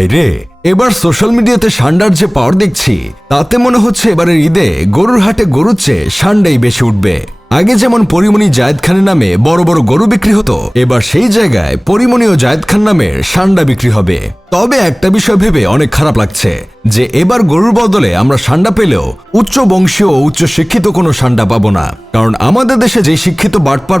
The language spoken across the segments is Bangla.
ভাই রে, এবার সোশ্যাল মিডিয়াতে সান্ডার যে পাওয়ার দেখছি, তাতে মনে হচ্ছে এবারের ঈদে গরুর হাটে গরুর চেয়ে সান্ডাই বেশি উঠবে। আগে যেমন পরিমণি জায়দ খানের নামে বড় বড় গরু বিক্রি হতো, এবার সেই জায়গায় পরিমণি ও জায়দ খান নামের সান্ডা বিক্রি হবে। তবে একটা বিষয় ভেবে অনেক খারাপ লাগছে। যে এবার গরুর বদলে আমরা সান্ডা পেলেও উচ্চ বংশীয় উচ্চ শিক্ষিত কোনো সান্ডা পাবো না। কারণ আমাদের দেশে যে শিক্ষিত বাটপার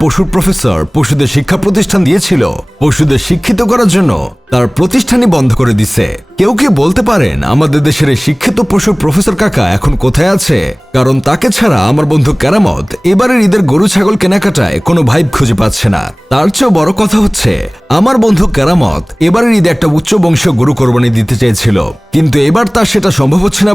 পশুর প্রফেসর পশুদের শিক্ষা প্রতিষ্ঠান দিয়েছিল, পশুদের শিক্ষিত করার জন্য তার প্রতিষ্ঠানই বন্ধ করে দিছে। কেউ কি বলতে পারেন আমাদের দেশের এই শিক্ষিত পশুর প্রফেসর কাকা এখন কোথায় আছে? কারণ তাকে ছাড়া আমার বন্ধু কেরামত এবারের ঈদের গরু ছাগল কেনাকাটায় কোনো ভাইব খুঁজে পাচ্ছে না। তার চেয়েও বড় কথা হচ্ছে, আমার বন্ধু কেরামত এবারের ঈদে একটা উচ্চ বংশীয় গরু কোরবানি দিতে চেয়েছিল। কিন্তু এবার তার সেটা সম্ভব হচ্ছে না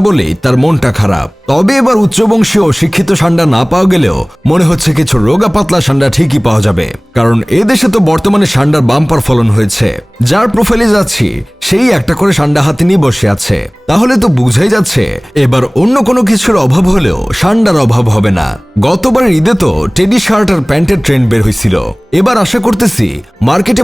বলেই তার মনটা খারাপ। তবে এবার উচ্চ বংশীয় ও শিক্ষিত সান্ডা না পাওয়া গেলেও মনে হচ্ছে কিছু রোগা পাতলা সান্ডা ঠিকই পাওয়া যাবে। কারণ এ দেশে তো বর্তমানে সান্ডার বাম্পার ফলন হয়েছে। যার প্রোফাইলে যাচ্ছি, সেই একটা করে সান্ডা হাতে নিয়ে বসে আছে। তাহলে তো বুঝাই যাচ্ছে, এবার অন্য কোনো কিছুর অভাব হলেও সান্ডার অভাব হবে না। গতবারের ঈদে তো টেডি শার্ট আর প্যান্টের ট্রেন্ড বের হয়েছিল। এবার আশা করতেছি মার্কেটে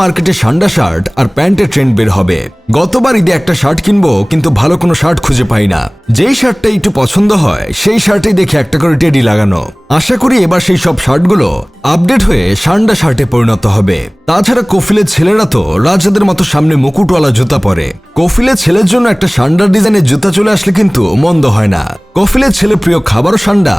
মার্কেটে সান্ডা শার্ট আর প্যান্টের ট্রেন্ড বের হবে। গতবার ঈদে একটা শার্ট কিনবো, কিন্তু ভালো কোনো শার্ট খুঁজে পাই না। যেই শার্টটা একটু পছন্দ হয়, সেই শার্টেই দেখে একটা করে টেডি লাগানো। আশা করি এবার সেই সব শার্টগুলো আপডেট হয়ে সান্ডা শার্টে পরিণত হবে। তাছাড়া কফিলের ছেলেরা তো রাজাদের মতো সামনে মুকুটওয়ালা জুতা পরে। কফিলের ছেলের জন্য একটা সান্ডার ডিজাইনের জুতা চলে আসলে কিন্তু মন্দ হয় না। কফিলের ছেলে প্রিয় খাবারও সান্ডা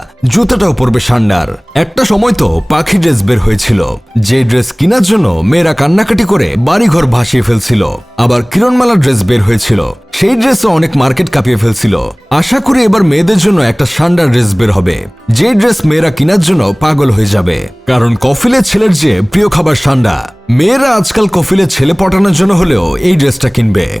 জুতাটাও পরবে সান্ডার একটা সময় তো পাখি ড্রেস বের হয়েছিল। যে ড্রেস কেনার জন্য মেয়েরা কান্নাকাটি করে বাড়িঘর ভাসিয়ে ফেলছিল। আবার কিরণমালা ড্রেস বের হয়েছিল। সেই ড্রেসও অনেক মার্কেট কাঁপিয়ে ফেলছিল। আশা করি এবার মেয়েদের জন্য একটা সান্ডার ড্রেস বের হবে। যে ড্রেস মেয়েরা কেনার জন্য পাগল হয়ে যাবে। কারণ কফিলের ছেলের যে প্রিয় খাবার সান্ডা মেয়েরা আজকাল কফিলের ছেলে পটানোর জন্য হলেও এই ড্রেসটা কিনবে।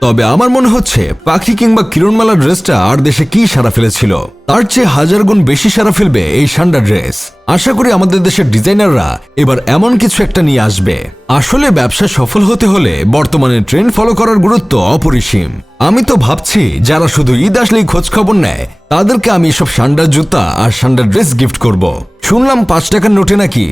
তবে আমার মনে হচ্ছে পাখি কিংবা কিরণমালা ড্রেসটা আর দেশে কি সারা ফেলেছিল? তার চেয়ে হাজার গুণ বেশি সারা ফেলবে এই সান্ডা ড্রেস। আশা করি আমাদের দেশের ডিজাইনাররা এবার এমন কিছু একটা নিয়ে আসবে। আসলে ব্যবসা সফল হতে হলে বর্তমানে ট্রেন্ড ফলো করার গুরুত্ব অপরিসীম। আমি তো ভাবছি, যারা শুধু ঈদ আসলেই খোঁজ খবর নেয়, তাদেরকে আমি এসব সান্ডার জুতা আর সান্ডার ড্রেস গিফট করব। শুনলাম পাঁচ টাকার নোটে নাকি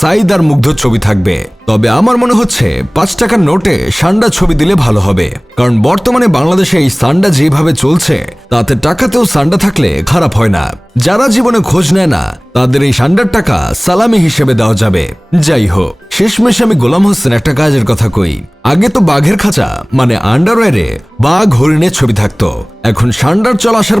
সাইদ আর মুগ্ধ ছবি থাকবে। তবে আমার মনে হচ্ছে, পাঁচ টাকার নোটে সান্ডা ছবি দিলে ভালো হবে। কারণ বর্তমানে বাংলাদেশে এই সান্ডা যেভাবে চলছে তাতে টাকাতেও সান্ডা থাকলে খারাপ হয় না। যারা জীবনে খোঁজ নেয় না তাদের এই সান্ডার টাকা সালামি হিসেবে দেওয়া যাবে। যাই হোক, শেষমেশ আমি গোলাম হোসেন একটা কাজের কথা কই। আগে তো বাঘের খাঁচা মানে আন্ডারওয়্যারে বাঘ, হরিণের ছবি থাকতো। এখন সান্ডার চল আসার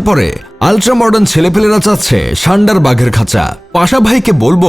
পরে আলট্রা মডার্ন ছেলেপেলেরা চাচ্ছে সান্ডার বাঘের খাঁচা। পাশা ভাইকে বলব,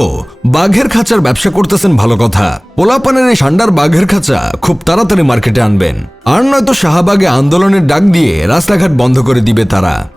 বাঘের খাঁচার ব্যবসা করতেছেন ভালো কথা। পোলাপানের এই সান্ডার বাঘের খাঁচা খুব তাড়াতাড়ি মার্কেটে আনবেন। আর নয়তো শাহবাগে আন্দোলনের ডাক দিয়ে রাস্তাঘাট বন্ধ করে দিবে তারা।